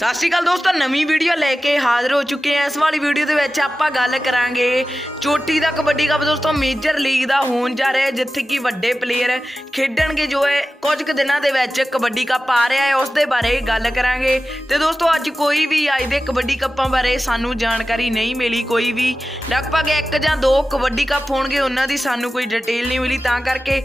ਸਤਿ ਸ਼੍ਰੀ ਅਕਾਲ ਦੋਸਤੋ, ਨਵੀਂ ਵੀਡੀਓ ਲੈ ਕੇ ਹਾਜ਼ਰ ਹੋ ਚੁੱਕੇ ਹਾਂ। ਇਸ ਵਾਲੀ ਵੀਡੀਓ ਦੇ ਵਿੱਚ ਆਪਾਂ ਗੱਲ ਕਰਾਂਗੇ ਚੋਟੀ ਦਾ ਕਬੱਡੀ ਕੱਪ। ਦੋਸਤੋ ਮੇਜਰ ਲੀਗ ਦਾ ਹੋਣ ਜਾ ਰਿਹਾ ਹੈ, ਜਿੱਥੇ ਕਿ ਵੱਡੇ ਪਲੇਅਰ ਖੇਡਣਗੇ ਜੋ ਹੈ ਕੁਝ ਕੁ ਦਿਨਾਂ ਦੇ ਵਿੱਚ ਕਬੱਡੀ ਕੱਪ ਆ ਰਿਹਾ ਹੈ। ਉਸ ਦੇ ਬਾਰੇ ਗੱਲ ਕਰਾਂਗੇ। ਤੇ ਦੋਸਤੋ, ਅੱਜ ਕੋਈ ਵੀ ਅੱਜ ਦੇ ਕਬੱਡੀ ਕੱਪਾਂ ਬਾਰੇ ਸਾਨੂੰ ਜਾਣਕਾਰੀ ਨਹੀਂ ਮਿਲੀ ਕੋਈ ਵੀ। ਲਗਭਗ ਇੱਕ ਜਾਂ ਦੋ ਕਬੱਡੀ ਕੱਪ ਹੋਣਗੇ, ਉਹਨਾਂ ਦੀ ਸਾਨੂੰ ਕੋਈ ਡਿਟੇਲ ਨਹੀਂ ਮਿਲੀ। ਤਾਂ ਕਰਕੇ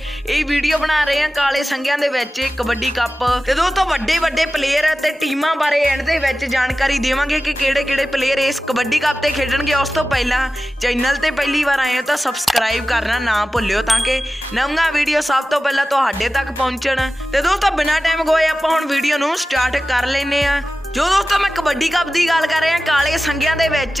ਇਹ ਵੀਡੀਓ ਬਣਾ ਰਹੇ ਹਾਂ ਕਾਲੇ ਸੰਗਿਆਂ ਦੇ ਵਿੱਚ ਕਬੱਡੀ ਕੱਪ। ਤੇ ਦੋਸਤੋ ਵੱਡੇ ਵੱਡੇ ਪਲੇਅਰ ਤੇ ਟੀਮਾਂ ਬਾਰੇ ਐਂਡ ਦੇ ਵਿੱਚ ਜਾਣਕਾਰੀ ਦੇਵਾਂਗੇ ਕਿ ਕਿਹੜੇ ਕਿਹੜੇ ਪਲੇਅਰ ਇਸ ਕਬੱਡੀ ਕੱਪ ਤੇ ਖੇਡਣਗੇ। ਉਸ ਤੋਂ ਪਹਿਲਾਂ ਚੈਨਲ ਤੇ ਪਹਿਲੀ ਵਾਰ ਆਏ ਹੋ ਤਾਂ ਸਬਸਕ੍ਰਾਈਬ ਕਰਨਾ ਨਾ ਭੁੱਲਿਓ ਤਾਂ ਕਿ ਨਵੀਆਂ ਵੀਡੀਓ ਸਭ ਤੋਂ ਪਹਿਲਾਂ ਤੁਹਾਡੇ ਤੱਕ ਪਹੁੰਚਣ। ਤੇ ਦੋਸਤੋ ਬਿਨਾਂ ਟਾਈਮ ਗੋਏ ਆਪਾਂ ਹੁਣ ਵੀਡੀਓ ਨੂੰ ਸਟਾਰਟ ਕਰ ਲੈਨੇ ਆ ਜੋ ਦੋਸਤੋ, ਮੈਂ ਕਬੱਡੀ ਕੱਪ ਦੀ ਗੱਲ ਕਰ ਰਿਹਾ, ਕਾਲੇ ਸੰਗਿਆਂ ਦੇ ਵਿੱਚ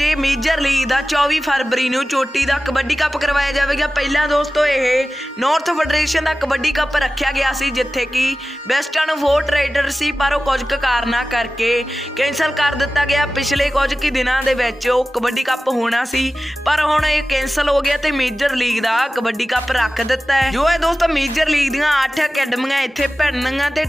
ਮੇਜਰ ਲੀਗ ਦਾ 24 ਫਰਵਰੀ ਨੂੰ ਚੋਟੀ ਦਾ ਕਬੱਡੀ ਕੱਪ ਕਰਵਾਇਆ ਜਾਵੇਗਾ। ਪਹਿਲਾਂ ਦੋਸਤੋ, ਇਹ ਨਾਰਥ ਫੈਡਰੇਸ਼ਨ ਦਾ ਕਬੱਡੀ ਕੱਪ ਰੱਖਿਆ ਗਿਆ ਸੀ, ਜਿੱਥੇ ਕਿ ਵੈਸਟਰਨ ਵੋਟ ਰਾਈਡਰ ਸੀ, ਪਰ ਉਹ ਕੁਝ ਕੁ ਕਾਰਨਾਂ ਕਰਕੇ ਕੈਨਸਲ ਕਰ ਦਿੱਤਾ ਗਿਆ। ਪਿਛਲੇ ਕੁਝ ਕੁ ਦਿਨਾਂ ਦੇ ਵਿੱਚ ਉਹ ਕਬੱਡੀ ਕੱਪ ਹੋਣਾ ਸੀ, ਪਰ ਹੁਣ ਇਹ ਕੈਨਸਲ ਹੋ ਗਿਆ ਤੇ ਮੇਜਰ ਲੀਗ ਦਾ ਕਬੱਡੀ ਕੱਪ ਰੱਖ ਦਿੱਤਾ ਹੈ। ਜੋ ਇਹ ਦੋਸਤੋ ਮੇਜਰ ਲੀਗ ਦੀਆਂ 8 ਅਕੈਡਮੀਆਂ ਇੱਥੇ ਭਿੜਨਗੀਆਂ ਤੇ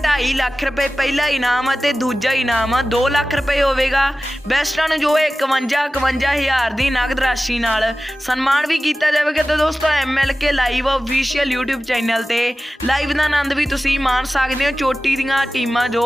2.5 ਲੱਖ ਰੁਪਏ ਪਹਿਲਾ ਇਨਾਮ ਅਤੇ ਦੂਜਾ ਇਨਾਮ 2 ਲੱਖ ਰੁਪਏ ਹੋਵੇਗਾ। ਬੈਸਟਾਂ ਜੋ ਹੈ 51 51000 ਦੀ ਨਗਦ ਰਾਸ਼ੀ ਨਾਲ। ਸਨਮਾਨ ਵੀ ਕੀਤਾ ਜਾਵੇਗਾ ਤੇ ਦੋਸਤੋ MLK live official YouTube channel ਤੇ। ਲਾਈਵ ਦਾ ਆਨੰਦ ਵੀ ਤੁਸੀਂ ਮਾਣ ਸਕਦੇ ਹੋ। ਚੋਟੀ ਦੀਆਂ ਟੀਮਾਂ ਜੋ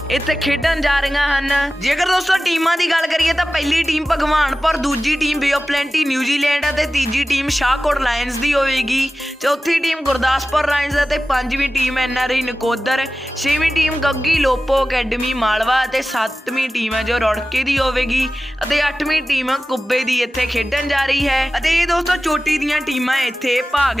ਇੱਥੇ ਖੇਡਣ ਜਾ ਰਹੀਆਂ ਹਨ। ਜੇਕਰ ਦੋਸਤੋ, ਟੀਮਾਂ ਦੀ ਗੱਲ ਕਰੀਏ ਤਾਂ ਪਹਿਲੀ ਟੀਮ ਭਗਵਾਨਪੁਰ, ਦੂਜੀ ਟੀਮ ਬੇਓ ਪਲੈਂਟੀ ਨਿਊਜ਼ੀਲੈਂਡ ਅਤੇ ਤੀਜੀ ਟੀਮ ਸ਼ਾਹਕੋਟ ਲਾਇਨਸ ਦੀ ਹੋਵੇਗੀ। ਚੌਥੀ ਟੀਮ ਗੁਰਦਾਸਪੁਰ ਲਾਇਨਸ ਅਤੇ ਪੰਜਵੀਂ ਟੀਮ ਐਨਆਰਆਈ ਨਕੋਦਰ ਛੇਵੀਂ ਟੀਮ ਗੱਗੀ ਲੋਪੋ ਅਕੈਡਮੀ ਮਾਲਵਾ ਅਤੇ ਸੱਤ ਸੱਤਵੀਂ ਟੀਮ ਹੈ ਜੋ ਰੌੜਕੇ ਦੀ ਹੋਵੇਗੀ ਅਤੇ ਅੱਠਵੀਂ ਟੀਮ ਕੁੱਬੇ ਦੀ ਇੱਥੇ ਖੇਡਣ ਜਾ ਰਹੀ ਹੈ। ਅਤੇ ਇਹ ਦੋਸਤੋ ਚੋਟੀ ਦੀਆਂ ਟੀਮਾਂ ਇੱਥੇ ਭਾਗ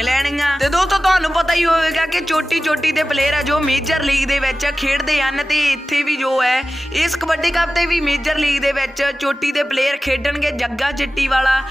ਲੈਣਗੀਆਂ। ਤੇ ਦੋਸਤੋ ਤੁਹਾਨੂੰ ਪਤਾ ਹੀ ਹੋਵੇਗਾ ਕਿ ਚੋਟੀ ਚੋਟੀ ਦੇ ਪਲੇਅਰ ਆ ਜੋ ਮੇਜਰ ਲੀਗ ਦੇ ਵਿੱਚ ਖੇਡਦੇ ਹਨ ਤੇ ਇੱਥੇ ਵੀ ਜੋ ਹੈ, ਇਸ ਕਬੱਡੀ ਕੱਪ ਤੇ ਵੀ ਮੇਜਰ ਲੀਗ ਦੇ ਵਿੱਚ ਚੋਟੀ ਦੇ ਪਲੇਅਰ ਖੇਡਣਗੇ। ਜੱਗਾ ਚਿੱਟੀ ਵਾਲਾ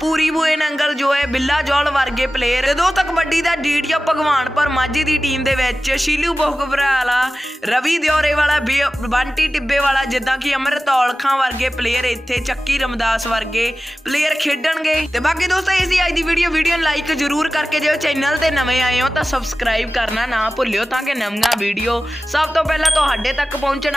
ਪੂਰੀ ਬੂਏ ਨੰਗਲ ਜੋ ਹੈ, ਬਿੱਲਾ ਜੋਲ ਵਰਗੇ ਪਲੇਅਰ ਤੇ ਦੋਸਤੋ ਕਬੱਡੀ ਦਾ ਡੀਡੀਓ ਭਗਵਾਨਪੁਰ ਮਾਝੀ ਦੀ ਟੀਮ ਦੇ ਵਿੱਚ ਸ਼ੀਲੂ ਬੋਗਬਰਾ ਵਾਲਾ ਰਵੀ ਦਿਓਰੇ ਵਾਲਾ ਬੇ- ਬੰਟੀ ਟਿੱਬੇ ਵਾਲਾ ਜਿੱਦਾਂ ਕਿ ਅਮਰਤ ਔਲਖਾਂ ਵਰਗੇ ਪਲੇਅਰ ਇੱਥੇ, ਚੱਕੀ ਰਮਦਾਸ ਵਰਗੇ ਪਲੇਅਰ ਖੇਡਣਗੇ। ਤੇ ਬਾਕੀ ਦੋਸਤੋ, ਇਸ ਦੀ ਅੱਜ ਦੀ ਵੀਡੀਓ ਵੀਡੀਓ ਨੂੰ ਲਾਈਕ ਜ਼ਰੂਰ ਕਰਕੇ ਜਿਓ ਚੈਨਲ ਤੇ ਨਵੇਂ ਆਏ ਹੋ ਤਾਂ ਸਬਸਕ੍ਰਾਈਬ ਕਰਨਾ ਨਾ ਭੁੱਲਿਓ ਤਾਂ ਕਿ ਨਵੀਆਂ ਵੀਡੀਓ ਸਭ ਤੋਂ ਪਹਿਲਾਂ ਤੁਹਾਡੇ ਤੱਕ ਪਹੁੰਚਣ।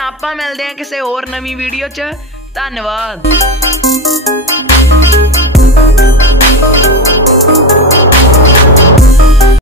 ਆਪਾਂ ਮਿਲਦੇ ਹਾਂ ਕਿਸੇ ਹੋਰ ਨਵੀਂ ਵੀਡੀਓ 'ਚ। ਧੰਨਵਾਦ।